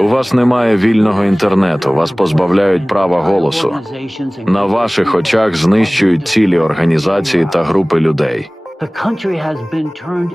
У вас немає вільного інтернету, вас позбавляють права голосу. На ваших очах знищують цілі організації та групи людей.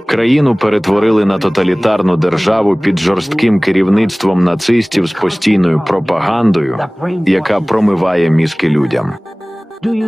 Країну перетворили на тоталітарну державу під жорстким керівництвом нацистів з постійною пропагандою, яка промиває мізки людям.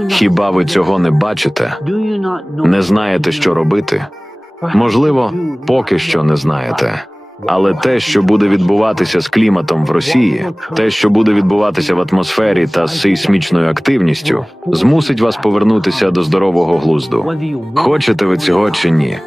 Хіба ви цього не бачите? Не знаєте, що робити? Можливо, поки що не знаєте. Але те, що буде відбуватися з кліматом в Росії, те, що буде відбуватися в атмосфері та з сейсмічною активністю, змусить вас повернутися до здорового глузду. Хочете ви цього чи ні?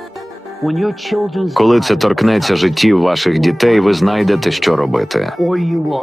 Коли це торкнеться життів ваших дітей, ви знайдете, що робити,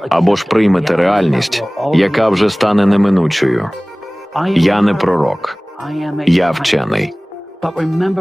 або ж приймете реальність, яка вже стане неминучою. Я не пророк, я вчений.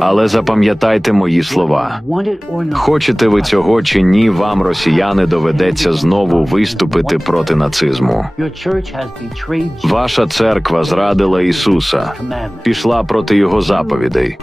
Але запам'ятайте мої слова. Хочете ви цього чи ні, вам, росіяни, доведеться знову виступити проти нацизму. Ваша церква зрадила Ісуса, пішла проти його заповідей.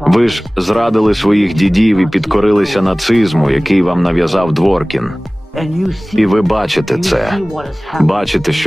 Ви ж зрадили своїх дідів і підкорилися нацизму, який вам нав'язав Дворкін. І ви бачите це. Бачите, що